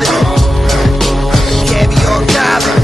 dollar, caviar dollar.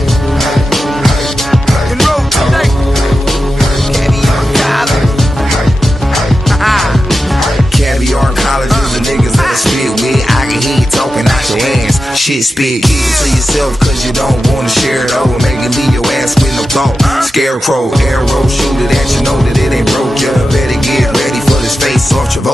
Caviar colleges and niggas that spit with I can hear you talking out your ass. Shit spit, keep to yourself cause you don't wanna share it over Make it leave your ass with no thought. Scarecrow, arrow, shoot it at you. Know that it ain't broke. You better get ready for this face off your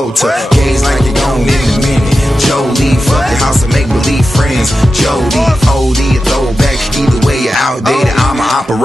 Gaze like you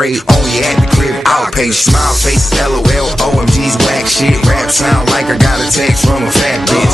On oh, you at the crib. Outpatient, smile face, LOL, OMG's whack shit. Rap sound like I got a text from a fat bitch.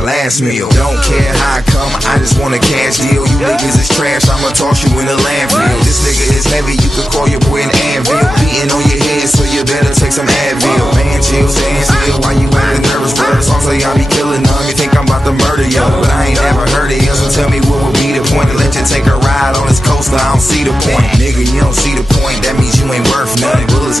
Last meal. Don't care how I come, I just want a cash deal. You niggas is trash, I'ma toss you in the landfill. This nigga is heavy, you could call your boy an anvil. Beating on your head, so you better take some Advil. Man, chill, stand still while you acting nervous. Words, songs say I be killing them. You think I'm about to murder you, but I ain't never heard of you. So tell me what would be the point to let you take a ride on this coaster? I don't see the point. Nigga, you don't see the point, that means you ain't worth nothing. Bullets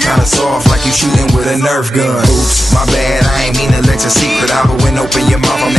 kinda soft, like you shooting with a Nerf gun. Oops, my bad, I ain't mean to let your secret out, but when open your mouth, I'm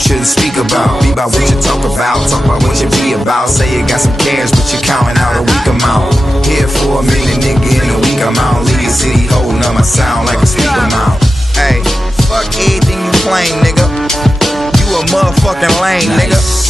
shouldn't speak about. Be about what you talk about, talk about what you be about. Say you got some cash, but you counting out a week amount. Here for a minute, nigga, in a week I'm out. Leave the city holding up my sound like a speaker mount. Hey, fuck anything you claim, nigga. You a motherfucking lame, nigga.